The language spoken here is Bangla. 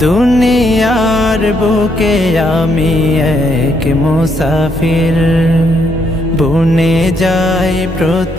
দুনিয়ার বুকে আমি এক মুসাফির। বনে যাই প্রতি